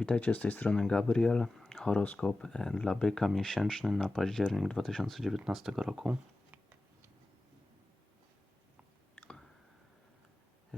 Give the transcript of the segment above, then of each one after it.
Witajcie z tej strony Gabriel. Horoskop e, dla byka miesięczny na październik 2019 roku.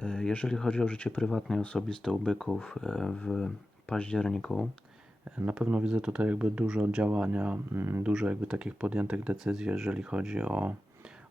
E, Jeżeli chodzi o życie prywatne i osobiste u byków e, w październiku, na pewno widzę tutaj jakby dużo działania, mm, dużo jakby takich podjętych decyzji, jeżeli chodzi o,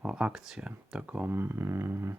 o akcję, taką mm,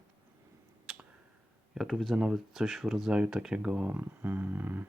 ja tu widzę nawet coś w rodzaju takiego mm,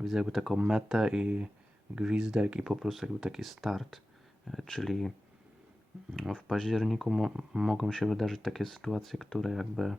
Widzę jakby taką metę i gwizdek i po prostu jakby taki start, E, czyli mm, w październiku mo mogą się wydarzyć takie sytuacje, które jakby e,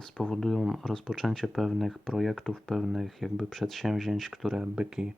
spowodują rozpoczęcie pewnych projektów, pewnych jakby przedsięwzięć, które byki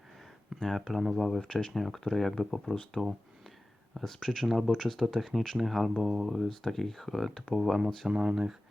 e, planowały wcześniej, a które jakby po prostu z przyczyn albo czysto technicznych, albo z takich typowo emocjonalnych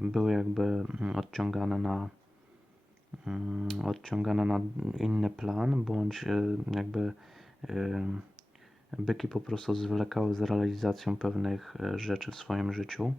były jakby mm, odciągane na mm, odciągane na inny plan, bądź e, jakby e, byki po prostu zwlekały z realizacją pewnych e, rzeczy w swoim życiu.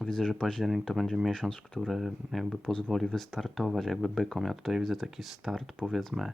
Widzę, że październik to będzie miesiąc, który jakby pozwoli wystartować jakby bykom. Ja tutaj widzę taki start, powiedzmy,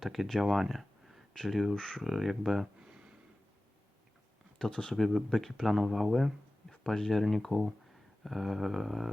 takie działanie, czyli już jakby to, co sobie by- byki planowały w październiku,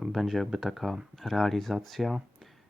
będzie jakby taka realizacja.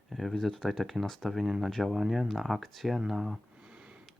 E, Widzę tutaj takie nastawienie na działanie, na akcję, na,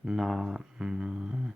na mm,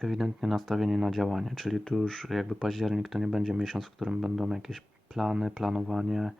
ewidentnie nastawienie na działanie, czyli tu już jakby październik to nie będzie miesiąc, w którym będą jakieś plany, planowanie,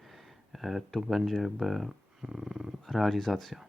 e, tu będzie jakby mm, realizacja.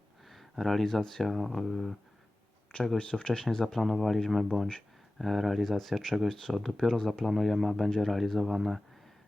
Realizacja y, czegoś, co wcześniej zaplanowaliśmy, bądź e, realizacja czegoś, co dopiero zaplanujemy, a będzie realizowane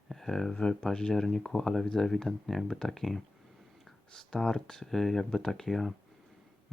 e, w październiku, ale widzę ewidentnie jakby taki start, y, jakby takie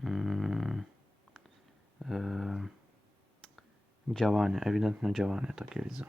mm, e, działanie, ewidentne działanie takie widzę.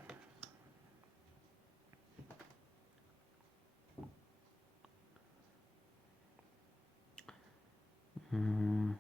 Mm.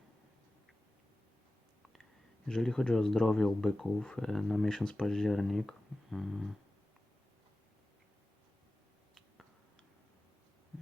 Jeżeli chodzi o zdrowie u byków e, na miesiąc październik, mm,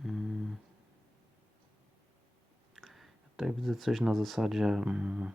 mm, tutaj widzę coś na zasadzie mm,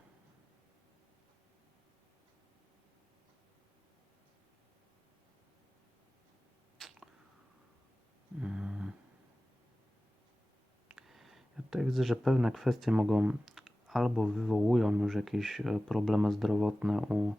ja tutaj widzę, że pewne kwestie mogą albo wywołują już jakieś e, problemy zdrowotne u,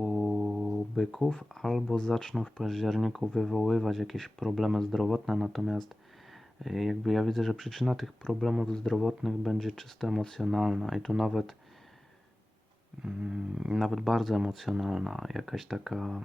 u byków, albo zaczną w październiku wywoływać jakieś problemy zdrowotne, natomiast e, jakby ja widzę, że przyczyna tych problemów zdrowotnych będzie czysto emocjonalna i tu nawet mm, nawet bardzo emocjonalna, jakaś taka mm,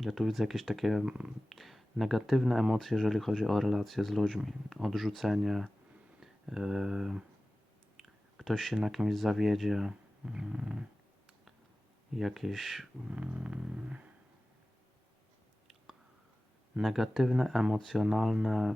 ja tu widzę jakieś takie negatywne emocje, jeżeli chodzi o relacje z ludźmi, odrzucenie, yy, ktoś się na kimś zawiedzie, yy, jakieś yy, negatywne, emocjonalne,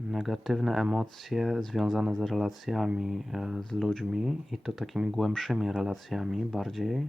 negatywne emocje związane z relacjami z ludźmi i to takimi głębszymi relacjami bardziej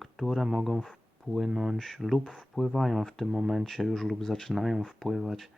które mogą wpłynąć lub wpływają w tym momencie już lub zaczynają wpływać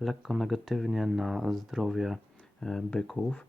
lekko negatywnie na zdrowie e, byków,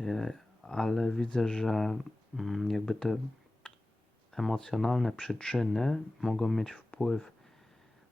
E, ale widzę, że mm, jakby te emocjonalne przyczyny mogą mieć wpływ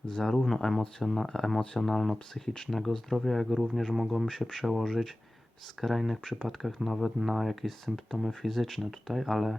zarówno emocjona- emocjonalno-psychicznego zdrowia, jak również mogą się przełożyć w skrajnych przypadkach nawet na jakieś symptomy fizyczne tutaj, ale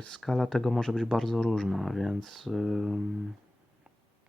Skala tego może być bardzo różna, więc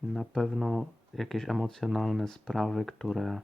na pewno jakieś emocjonalne sprawy, które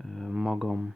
y, mogą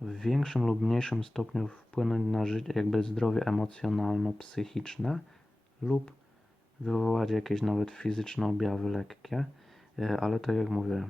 w większym lub mniejszym stopniu wpłynąć na życie, jakby zdrowie emocjonalno-psychiczne lub wywołać jakieś nawet fizyczne objawy lekkie, y, ale tak jak mówię,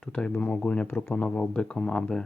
tutaj bym ogólnie proponował bykom, aby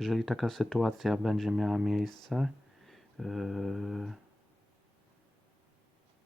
jeżeli taka sytuacja będzie miała miejsce, yy,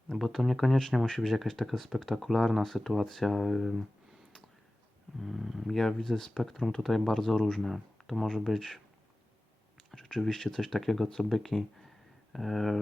bo to niekoniecznie musi być jakaś taka spektakularna sytuacja. yy, yy, Ja widzę spektrum tutaj bardzo różne. to może być rzeczywiście coś takiego, co byki e,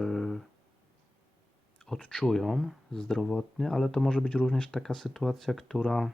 odczują zdrowotnie, ale to może być również taka sytuacja, która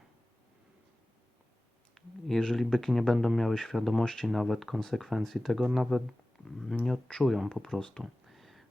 jeżeli byki nie będą miały świadomości nawet konsekwencji tego, nawet nie odczują po prostu,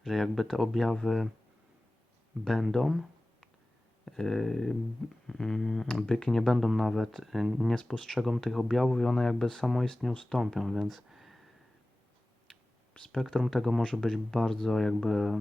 że jakby te objawy będą, yy, mm, byki nie będą nawet, yy, nie spostrzegą tych objawów i one jakby samoistnie ustąpią, więc spektrum tego może być bardzo jakby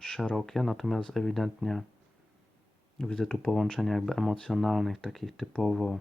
szerokie, natomiast ewidentnie widzę tu połączenia jakby emocjonalnych, takich typowo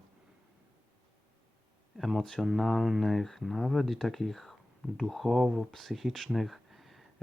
emocjonalnych, nawet i takich duchowo, psychicznych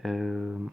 em,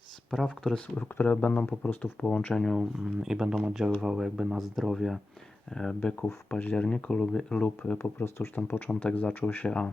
spraw, które, które będą po prostu w połączeniu mm, i będą oddziaływały jakby na zdrowie e, byków w październiku lub, lub po prostu już ten początek zaczął się, a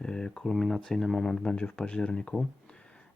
e, kulminacyjny moment będzie w październiku.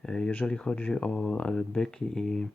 E, Jeżeli chodzi o byki i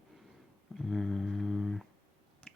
mm,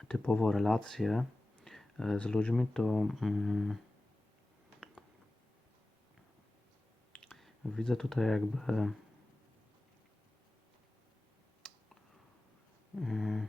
typowo relacje z ludźmi, to mm, widzę tutaj jakby mm,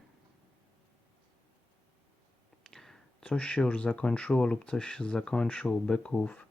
coś się już zakończyło lub coś się zakończy u byków,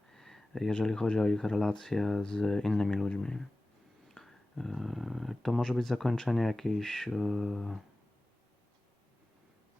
jeżeli chodzi o ich relacje z innymi ludźmi. E, To może być zakończenie jakiejś e,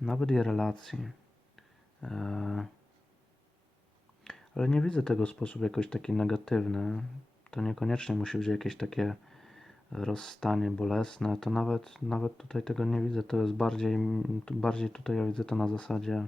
nawet i relacji. E, Ale nie widzę tego w sposób jakoś taki negatywny. To niekoniecznie musi być jakieś takie rozstanie bolesne. To nawet, nawet tutaj tego nie widzę. To jest bardziej, bardziej tutaj ja widzę to na zasadzie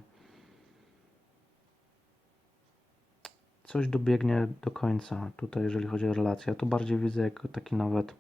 coś dobiegnie do końca. Tutaj, jeżeli chodzi o relacje, ja to bardziej widzę jako taki nawet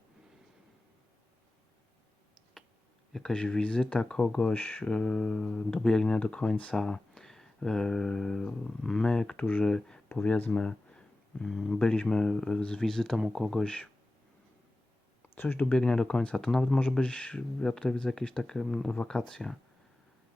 jakaś wizyta kogoś yy, dobiegnie do końca. Yy, my, którzy powiedzmy mm, byliśmy z wizytą u kogoś, coś dobiegnie do końca. To nawet może być, ja tutaj widzę jakieś takie mm, wakacje,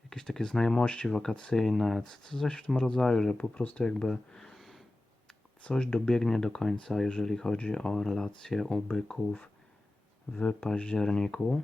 jakieś takie znajomości wakacyjne, coś w tym rodzaju, że po prostu jakby coś dobiegnie do końca, jeżeli chodzi o relacje u byków w październiku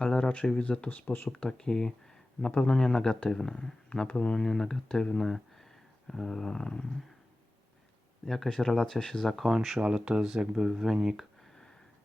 ale raczej widzę to w sposób taki na pewno nie negatywny. Na pewno nie negatywny. Em, Jakaś relacja się zakończy, ale to jest jakby wynik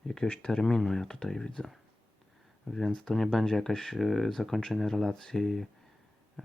jakiegoś terminu, ja tutaj widzę. Więc to nie będzie jakieś e, zakończenie relacji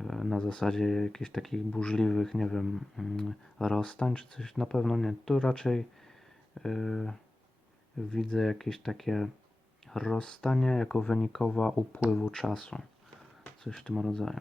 e, na zasadzie jakichś takich burzliwych, nie wiem, mm, rozstań czy coś. Na pewno nie. Tu raczej e, widzę jakieś takie rozstanie jako wynikowa upływu czasu. Coś w tym rodzaju.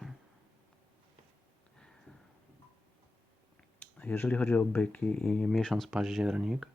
Jeżeli chodzi o byki i miesiąc październik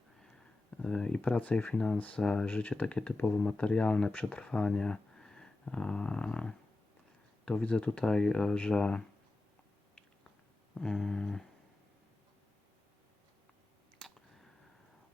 y, i pracę i finanse, życie takie typowo materialne, przetrwanie, y, to widzę tutaj, y, że mm,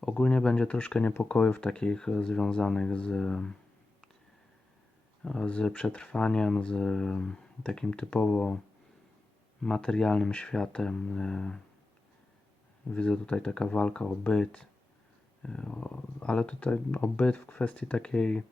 Ogólnie będzie troszkę niepokojów takich związanych z, z przetrwaniem, z e, takim typowo materialnym światem. E, Widzę tutaj taka walka o byt, e, ale tutaj o byt w kwestii takiej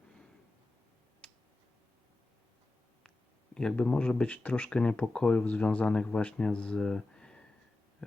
jakby może być troszkę niepokojów związanych właśnie z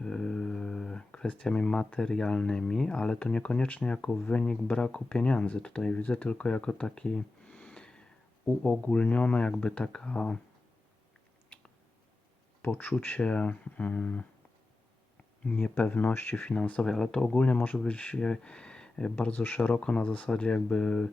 yy, kwestiami materialnymi, ale to niekoniecznie jako wynik braku pieniędzy. Tutaj widzę tylko jako taki uogólnione, jakby taka poczucie mm, niepewności finansowej, ale to ogólnie może być e, e, bardzo szeroko na zasadzie jakby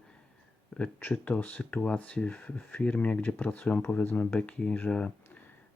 e, czy to sytuacji w firmie, gdzie pracują powiedzmy byki, że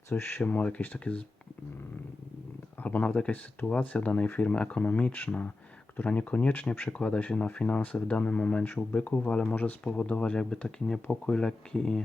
coś się ma jakieś takie mm, albo nawet jakaś sytuacja danej firmy ekonomiczna, która niekoniecznie przekłada się na finanse w danym momencie u byków, ale może spowodować jakby taki niepokój lekki i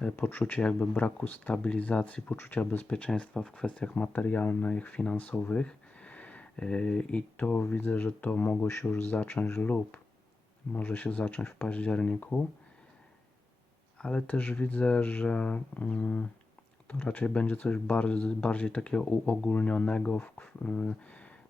e, poczucie jakby braku stabilizacji, poczucia bezpieczeństwa w kwestiach materialnych, finansowych. E, I to widzę, że to mogło się już zacząć lub może się zacząć w październiku, ale też widzę, że mm, To raczej będzie coś bardziej, bardziej takiego uogólnionego. Y,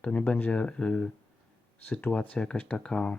to nie będzie y, sytuacja jakaś taka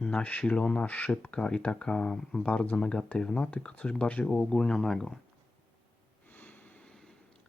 nasilona, szybka i taka bardzo negatywna, tylko coś bardziej uogólnionego.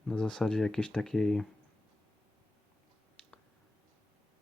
Na zasadzie jakiejś takiej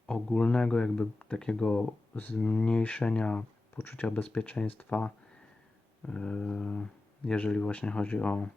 ogólnego, jakby takiego zmniejszenia poczucia bezpieczeństwa, yy, jeżeli właśnie chodzi o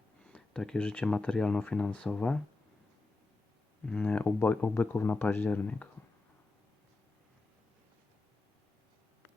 takie życie materialno-finansowe yy, u, byków na październik.